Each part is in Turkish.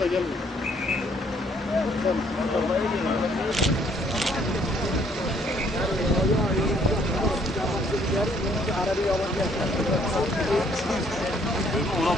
da gelmiyor.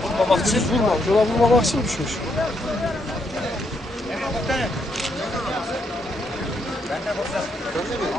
Vurmamak için vurma. Yola vurmamak için düşmüş.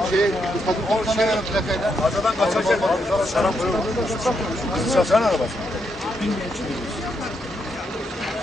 Şey, o şey plakayla. Arkadan kaçacak. Şarap Şaşan arabası.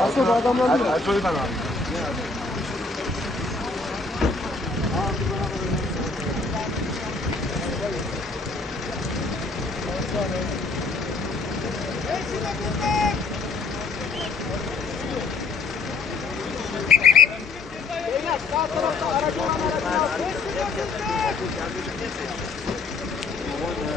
Aslında adamlar değil. Ertuğrul ben abi.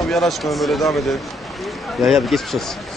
Abi yanaş koyun böyle devam edelim. Ya ya bir geçmiş olsun.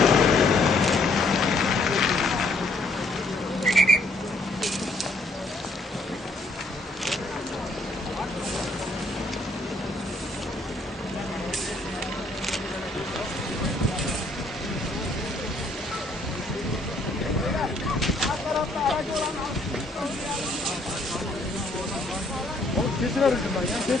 Kesin aracından ya. Kes.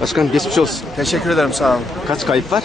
Başkanım geçmiş olsun. Teşekkür ederim sağ olun. Kaç kayıp var?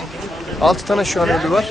6 tane şu an ölü var.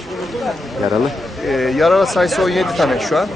Yaralı. Ee, yaralı sayısı 17 tane şu an.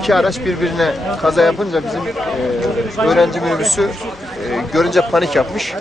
İki araç birbirine kaza yapınca bizim e, öğrenci minibüsü e, görünce panik yapmış.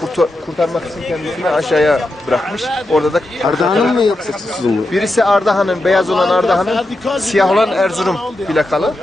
Kurtu- kurtarmak için kendisini aşağıya bırakmış. Orada da Ardahan'ın mı yoksa Susuz'un mu? Birisi Ardahan'ın, beyaz olan Ardahan'ın, siyah olan Erzurum plakalı.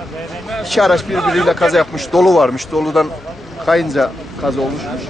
İki araç birbiriyle kaza yapmış. Dolu varmış. Doludan kayınca kaza olmuşmuş.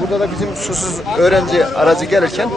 Burada da bizim susuz öğrenci aracı gelirken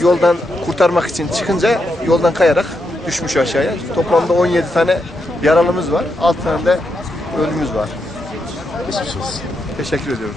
yoldan kurtarmak için çıkınca yoldan kayarak düşmüş aşağıya. Toplamda 17 tane yaralımız var. 6 tane de ölümümüz var. Teşekkür ediyorum.